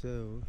So,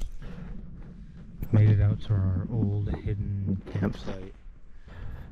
made it out to our old hidden campsite.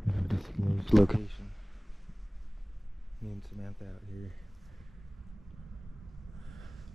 Undisclosed location. Me and Samantha out here.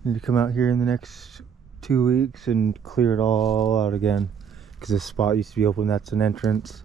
Need to come out here in the next two weeks and clear it all out again. Because this spot used to be open. That's an entrance.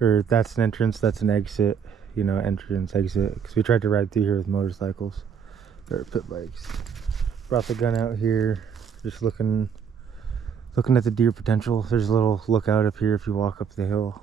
Or that's an entrance, that's an exit. You know, entrance, exit. Because we tried to ride through here with motorcycles. Or pit bikes. Brought the gun out here. Just looking looking at the deer potential. There's a little lookout up here if you walk up the hill.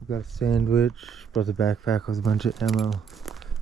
We got a sandwich, brought the backpack with a bunch of ammo.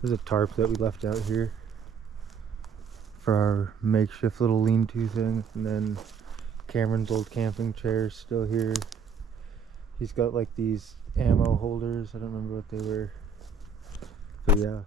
There's a tarp that we left out here for our makeshift little lean-to thing. And then Cameron's old camping chair is still here. He's got like these ammo holders. I don't remember what they were. But yeah.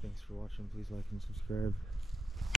Thanks for watching. Please like and subscribe.